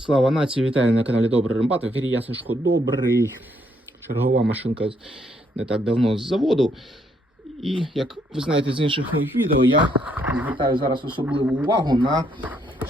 Слава нації, вітаю на каналі Добрий Рембат. В ефірі я Добрий. Чергова машинка не так давно з заводу. І як ви знаєте з інших моїх відео, я звертаю зараз особливу увагу на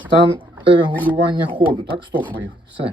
стан регулювання ходу, так, стопорів. Все.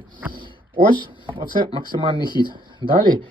Ось оце максимальний хід. Далі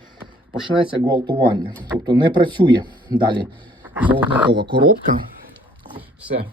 починається гвалтування. Тобто не працює далі золотникова коробка. Все.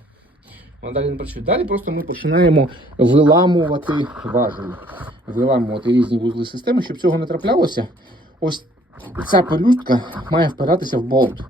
Вона далі не працює. Далі просто ми починаємо виламувати важелі, виламувати різні вузли системи. Щоб цього не траплялося, ось ця пелюстка має впиратися в болт,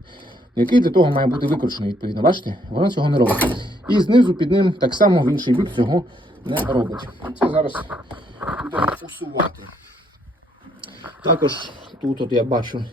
який для того має бути викручений, відповідно. Бачите? Вона цього не робить. І знизу під ним так само в інший бік цього не робить. Це зараз будемо усувати. Також тут от я бачу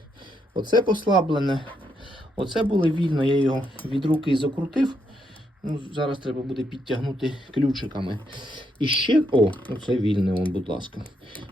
оце послаблене. Оце було вільно, я його від руки закрутив. Ну, зараз треба буде підтягнути ключиками. І ще, о, це вільне, он, будь ласка.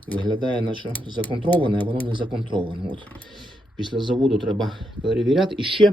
Виглядає, наче законтроване, а воно не законтроване. От. Після заводу треба перевіряти. І ще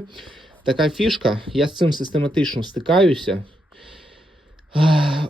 така фішка, я з цим систематично стикаюся.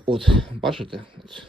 От, бачите? От.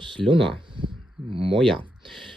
Слюна моя.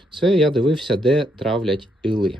Це я дивився, де травлять іли.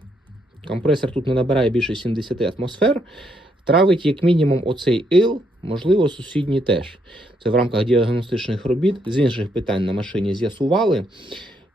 Компресор тут не набирає більше 70 атмосфер. Травить як мінімум оцей іл, можливо, сусідній теж. Це в рамках діагностичних робіт. З інших питань на машині з'ясували.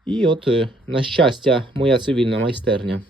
І от, е, на щастя, моя цивільна майстерня,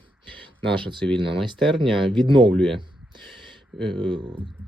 наша цивільна майстерня відновлює е,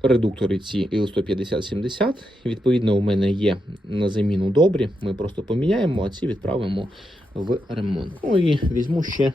редуктори ці ІЛ-150-70. Відповідно, у мене є на заміну добрі. Ми просто поміняємо, а ці відправимо в ремонт. Ну і візьму ще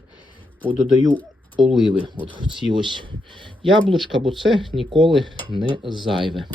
пододаю оливи. От в ці ось яблучка, бо це ніколи не зайве.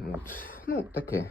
От. Ну, таке.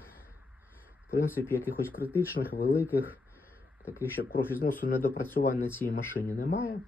В принципі, якихось критичних, великих, таких, щоб кров із носу недопрацювань на цій машині немає.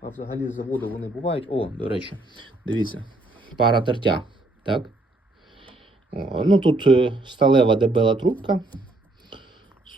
А взагалі з заводу вони бувають. О, до речі, дивіться, пара тертя. Так? О, ну тут е, сталева дебела трубка.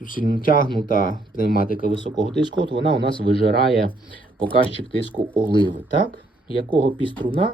Суцільно тягнута пневматика високого тиску. От вона у нас вижирає показчик тиску оливи. Так? Якого піструна?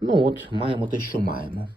Ну от, маємо те, що маємо.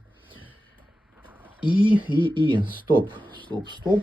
І, і, і, стоп, стоп, стоп.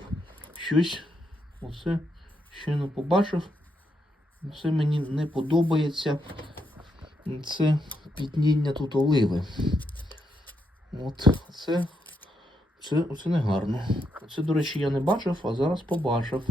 Щось оце не побачив. Це мені не подобається. Це пітніння тут оливи. От, це, це, це не гарно. Це, до речі, я не бачив, а зараз побачив.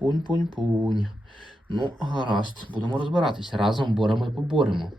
Пунь-пунь-пунь. Ну, гаразд, будемо розбиратися. Разом боремо і поборемо.